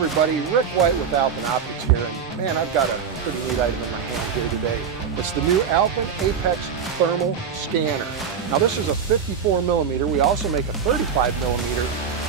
everybody, Rick White with Alpen Optics here, and man, I've got a pretty neat item in my hand here today. It's the new Alpen Apex Thermal Scanner. Now this is a 54 millimeter. We also make a 35 millimeter,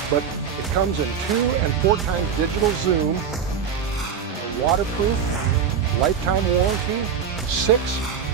but it comes in two and four times digital zoom, waterproof, lifetime warranty, six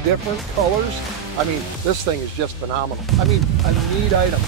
different colors. I mean, this thing is just phenomenal. I mean, a neat item.